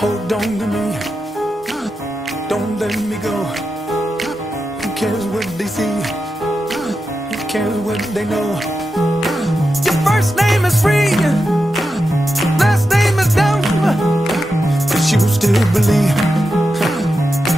Hold on to me. Don't let me go. Who cares what they see? Who cares what they know? Your first name is free. Last name is dumb. But you still believe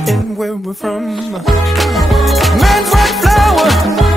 in where we're from. Man's white flower.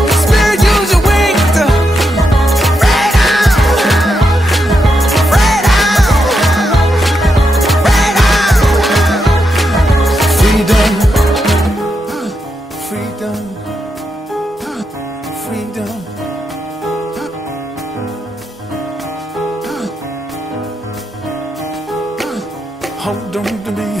Hold on to me,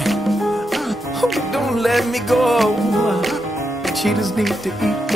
oh, don't let me go. Cheetahs need to eat,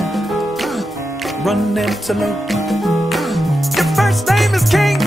run antelope. Your first name is King,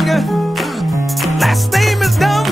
last name is Dumb.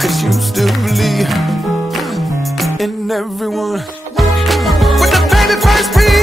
Cause you still believe in everyone. When the baby first breathes,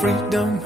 freedom,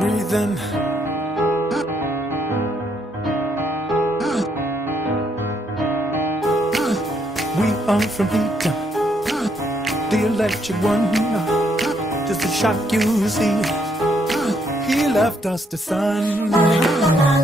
breathing. We are from heat, the electric one. Just to shock you, see. He left us the sun.